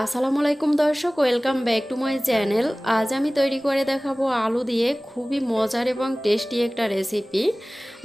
আসসালামু আলাইকুম দর্শক, welcome back to my channel. আজ আমি তৈরি করে দেখাবো আলু দিয়ে খুবই মজার এবং টেস্টি একটা রেসিপি।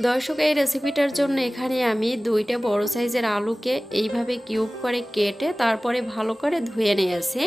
দর্শক, এই রেসিপিটার জন্য এখানে আমি দুইটা বড় সাইজের আলুকে এইভাবে কিউব করে কেটে তারপরে ভালো করে ধুয়ে নিয়েছি।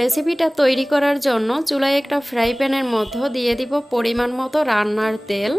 রেসিপিটা তৈরি করার জন্য চুলায় একটা ফ্রাই প্যানের মধ্যে দিয়ে দিব পরিমাণ মতো রান্নার তেল।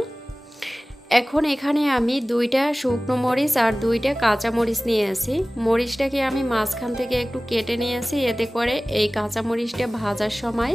এখন এখানে আমি দুইটা শুকনো মরিচ আর দুইটা কাঁচা মরিচ নিয়ে আসি। মরিচটাকে আমি মাঝখান থেকে একটু কেটে নিয়ে আসি, এতে করে এই কাঁচা মরিচটা ভাজার সময়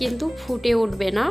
কিন্তু ফুটে উঠবে না।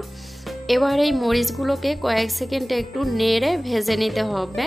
এবার এই মরিচগুলোকে কয়েক সেকেন্ড একটু নেড়ে ভেজে নিতে হবে।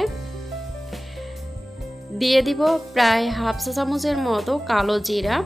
দিয়ে দিব প্রায় হাফ চা চামচের মতো কালো জিরা।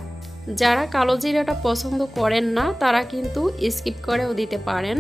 যারা কালো জিরাটা পছন্দ করেন না, তারা কিন্তু স্কিপ করেও দিতে পারেন।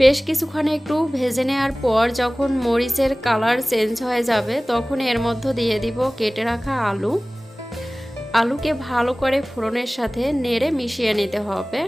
বেশ কিছুক্ষণ একটু ভেজে নেওয়ার পর যখন মরিচের কালার চেঞ্জ হয়ে যাবে, তখন এর মধ্যে দিয়ে দিব কেটে রাখা আলু। আলুকে ভালো করে ফোড়নের সাথে নেড়ে মিশিয়ে নিতে হবে।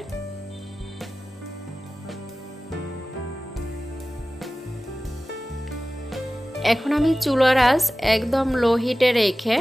এখন আমি চুলার আঁচ একদম লো হিটে রেখে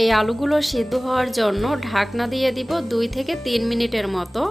এই আলুগুলো সিদ্ধ হওয়ার জন্য ঢাকনা দিয়ে দিব দুই থেকে তিন মিনিটের মতো।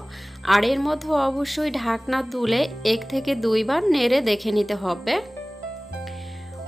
আর এর মধ্যে অবশ্যই ঢাকনা তুলে এক থেকে দুইবার নেড়ে দেখে নিতে হবে।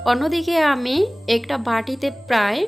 অন্যদিকে আমি একটা বাটিতে প্রায়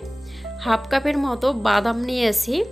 হাফ কাপের মতো বাদাম নিয়েছি।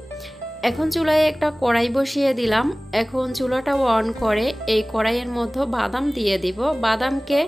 এখন চুলায় একটা কড়াই বসিয়ে দিলাম। এখন চুলাটা অন করে এই কড়াইয়ের মধ্যে বাদাম দিয়ে দিব। বাদামকে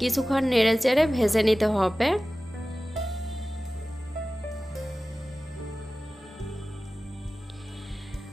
কিছুক্ষণ নেড়ে চেড়ে ভেজে নিতে হবে।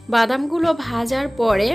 বাদামগুলো ভাজার পরে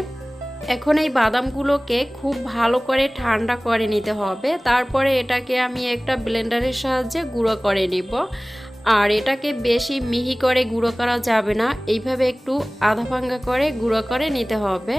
এখন এই বাদামগুলোকে খুব ভালো করে ঠান্ডা করে নিতে হবে। তারপরে এটাকে আমি একটা ব্লেন্ডারের সাহায্যে গুঁড়ো করে নিব। আর এটাকে বেশি মিহি করে গুঁড়ো করা যাবে না। এইভাবে একটু আধা ভাঙ্গা করে গুঁড়ো করে নিতে হবে।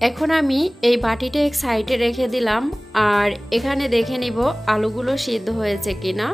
এখন আমি এই বাটিটা এক সাইডে রেখে দিলাম। আর এখানে দেখে নিব আলুগুলো সিদ্ধ হয়েছে কিনা।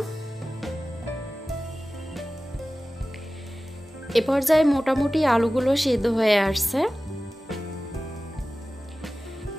এ পর্যায়ে মোটামুটি আলুগুলো সিদ্ধ হয়ে আসছে।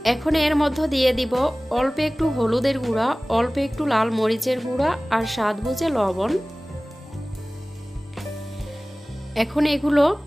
এখন এর মধ্যে দিয়ে দিব অল্প একটু হলুদের গুঁড়া, অল্প একটু লাল মরিচের গুঁড়া আর স্বাদ বুঝে লবণ। এখন এগুলো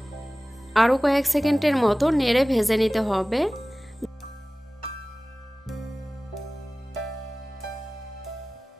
আরও কয়েক সেকেন্ডের মতো নেড়ে ভেজে নিতে হবে।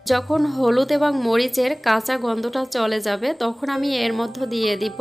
যখন হলুদ এবং মরিচের কাঁচা গন্ধটা চলে যাবে, তখন আমি এর মধ্যে দিয়ে দিব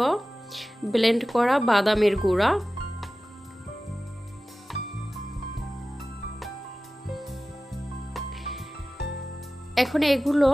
ব্লেন্ড করা বাদামের গুঁড়া। এখন এগুলো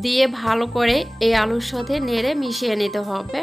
দিয়ে ভালো করে এই আলুর সাথে নেড়ে মিশিয়ে নিতে হবে।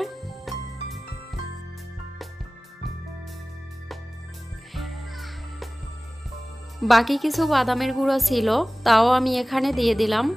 বাকি কিছু বাদামের গুঁড়ো ছিল, তাও আমি এখানে দিয়ে দিলাম।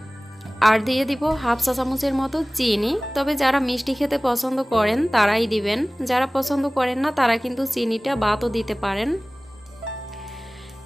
আর দিয়ে দিব হাফ চা চামচের মতো চিনি, তবে যারা মিষ্টি খেতে পছন্দ করেন তারাই দিবেন। যারা পছন্দ করেন না, তারা কিন্তু চিনিটা বাতও দিতে পারেন।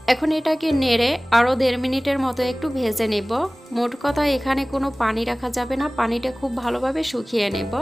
এখন এটাকে নেড়ে আরও দেড় মিনিটের মতো একটু ভেজে নেব। মোট কথা এখানে কোনো পানি রাখা যাবে না, পানিটা খুব ভালোভাবে শুকিয়ে নেব।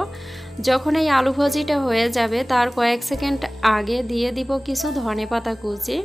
যখন এই আলু ভাজিটা হয়ে যাবে, তার কয়েক সেকেন্ড আগে দিয়ে দিব কিছু ধনে পাতা কুচি।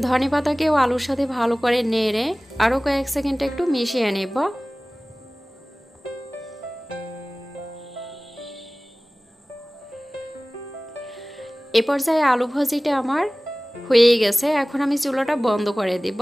ধনে পাতাকেও আলুর সাথে ভালো করে নেড়ে আরও কয়েক সেকেন্ড একটু মিশিয়ে নেব। এ পর্যায়ে আলু ভাজিটা আমার হয়ে গেছে। এখন আমি চুলাটা বন্ধ করে দিব।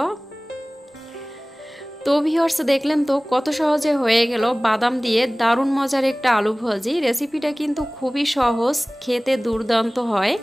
তো ভিওর্স দেখলেন তো, কত সহজে হয়ে গেল বাদাম দিয়ে দারুণ মজার একটা আলু ভাজি। রেসিপিটা কিন্তু খুবই সহজ, খেতে দুর্দান্ত হয়।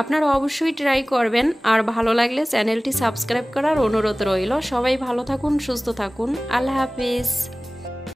আপনারা অবশ্যই ট্রাই করবেন। আর ভালো লাগলে চ্যানেলটি সাবস্ক্রাইব করার অনুরোধ রইল। সবাই ভালো থাকুন, সুস্থ থাকুন। আল্লাহ হাফিজ।